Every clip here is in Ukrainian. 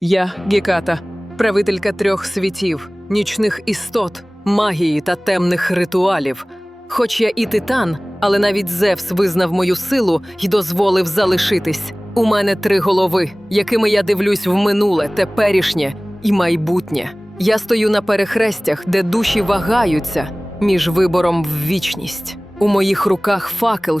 Я Геката, правителька трьох світів, нічних істот, магії та темних ритуалів. Хоч я і титан, але навіть Зевс визнав мою силу і дозволив залишитись. У мене три голови, якими я дивлюсь в минуле, теперішнє і майбутнє. Я стою на перехрестях, де душі вагаються між вибором в вічність. У моїх руках факел,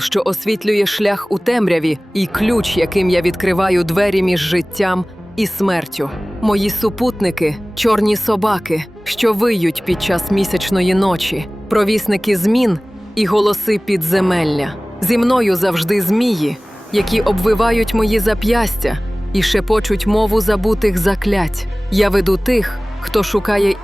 що освітлює шлях у темряві, і ключ, яким я відкриваю двері між життям і смертю. Мої супутники чорні собаки, що виють під час місячної ночі, провісники змін і голоси підземелля. Зі мною завжди змії, які обвивають мої зап'ястя і шепочуть мову забутих заклять. Я веду тих, хто шукає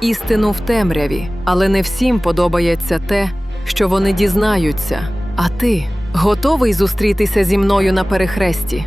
істину в темряві, але не всім подобається те, що вони дізнаються. А ти готовий зустрітися зі мною на перехресті?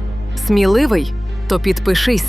Сміливий? То підпишись.